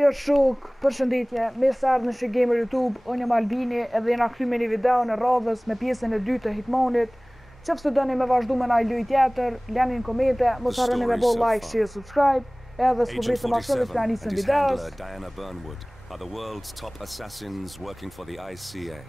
Hejo shok, përshëndetje, me sardë në Shgamer YouTube, unë jam Albini edhe jena kry me një video në radhës me pjesën e dytë të Hitmonit. Qëfë së dëni me vazhdu me naj luj tjetër, lani në komente, mos harroni me bo like, share, subscribe, edhe s'ku vrisë më shumë të anisën videos. Diana Burnwood are the world's top assassins working for the ICA.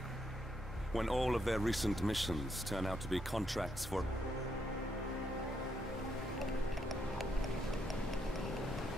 When all of their recent missions turn out to be contracts for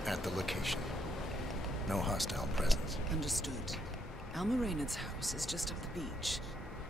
At the location. No hostile presence. Understood. Alma Reynard's house is just up the beach.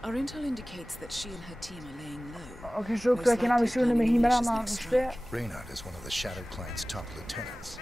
Our intel indicates that she and her team are laying low. Ok, shok, të e kena misionin me Himrama në shpe. Reynard is one of the Shadow Client's top lieutenants.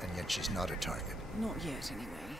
And yet she's not a target. Not yet, anyway.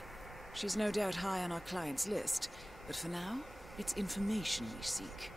She's no doubt high on our client's list, but for now, it's information we seek.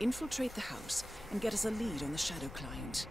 Infiltrate the house and get us a lead on the Shadow Client.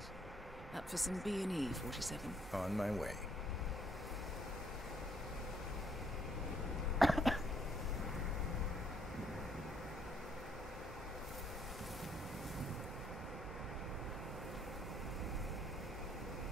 Up for some B&E, 47. On my way.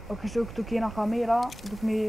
Ok, shok, këtu kena kamera, duke mi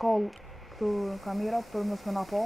call këtu kamerat për mos me na po.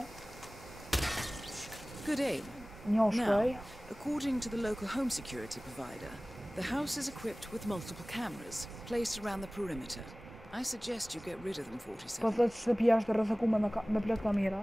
Good aim. Një Now, according to the local home security provider, the house is equipped with multiple cameras placed around the perimeter. I suggest you get rid of them, Po 47. thot shtëpia është rrethëkuar me, me plot kamera.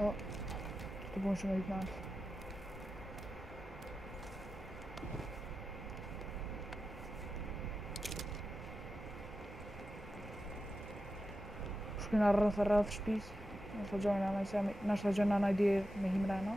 O, të bën shumë i të Shkina rrëth rrëth shpis. Në shtë gjojnë anaj se Në shtë gjojnë anaj dirë me himrena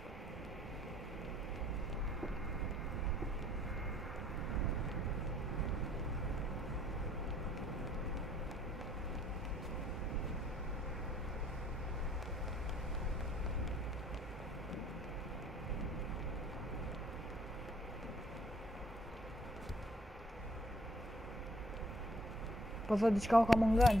Po thot diçka ka mungën.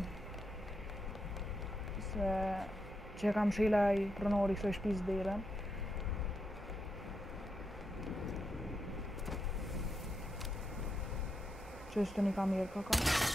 Se që e kam shila i pronori kësoj shpis dirën Që është të një kamerë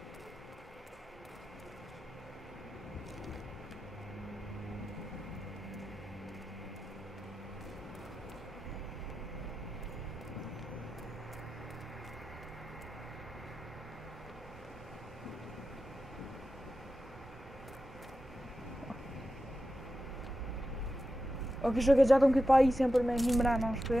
kaka O kishë ke gjatëm këtë pajisjen për me himrena në shpe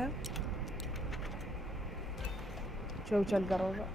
Që u qelë garozha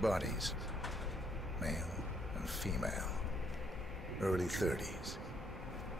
Bodies. Male and female. Early 30s.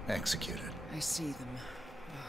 Executed. I see them. Oh,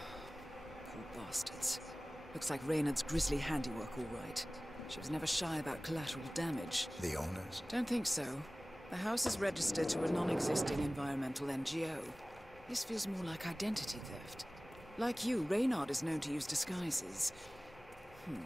poor bastards. Looks like Reynard's grisly handiwork, all right. She was never shy about collateral damage. The owners? Don't think so. The house is registered to a non-existing environmental NGO. This feels more like identity theft. Like you, Reynard is known to use disguises. Hmm.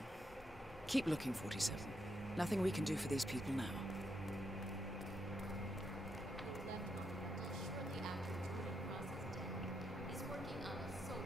Keep looking, 47. Nothing we can do for these people now.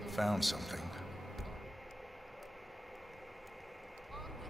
Found something.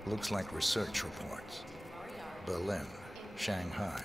Looks like research reports. Berlin, Shanghai.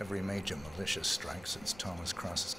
Every major militia strike since Thomas Cross's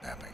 kidnapping.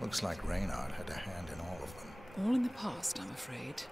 Looks like Reynard had a hand in all of them. All in the past, I'm afraid.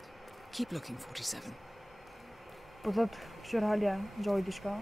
Keep looking, 47. Po thot qërë halja gjoj diçka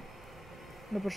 Në për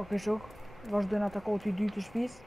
Ok, shok, vazhdojnë atakohë të i dy të shpis.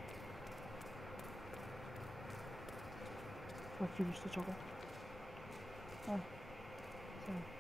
Po, kjullisht të qoko. Ah, se.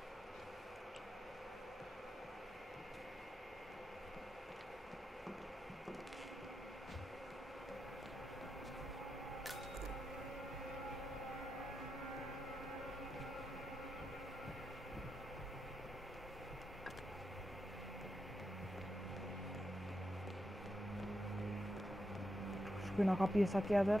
Sa. Shkojnë ka pjesa tjetër.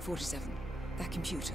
47. That computer.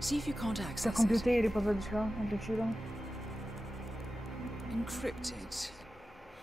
See if you can't access it. kompjuteri po dhe diçka, në të këshirën. Encrypted.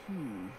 Hmm.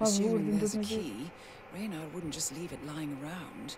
Assuming there's a të më gjithë. key, Reynard wouldn't just leave it lying around.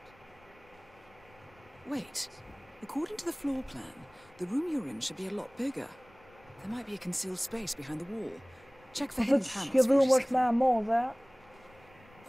Wait. According to the floor plan, the room you're in should be a lot bigger. There might be a concealed space behind the wall. Check for hidden panels. që dhumë 47. është me e modhe.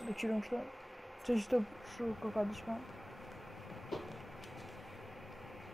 Në këshirën kështë. Që që të shu ka ka diçka.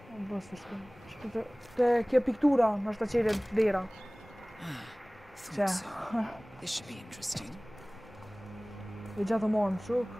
O bës të shkëm. Shkë të, kjo piktura, në është të qere dera. Thought so. This should be interesting. Dhe gjatë morën, shuk.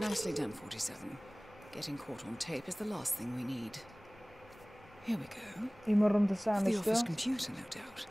Nicely done, 47. Getting caught on tape is the last thing we need. Here we go. I më rëmë të the office computer, no doubt.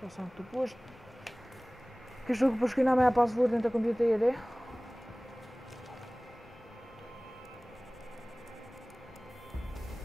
Sa sa këtu poshtë. Kështu ku po shkina me pasvurdin të kompjuteri.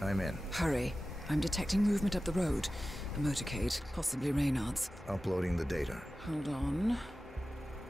I'm in. Hurry. I'm detecting movement up the road. A motorcade, possibly Reynard's. Uploading the data. Hold on.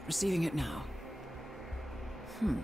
Receiving it now. Hmm.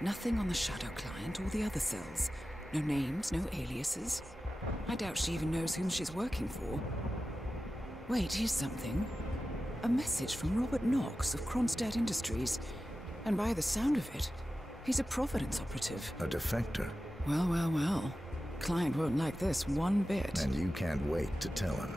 Nothing on the shadow client or the other cells. No names, no aliases. I doubt she even knows whom she's working for. Wait, here's something. A message from Robert Knox of Kronstadt Industries. And by the sound of it, he's a Providence operative. A defector. Well, well, well. Client won't like this one bit. And you can't wait to tell him.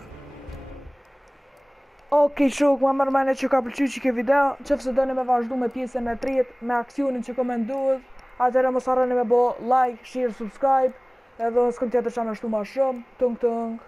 Ok, shok, ma mërë mene që ka pëlqy që ke video, qëfë se dëni me vazhdu me pjesën e tretë, me aksionin që komenduhet, atëre mos harroni me bo like, share, subscribe, edhe s'këm tjetër që me shtu ma shumë, tung tung.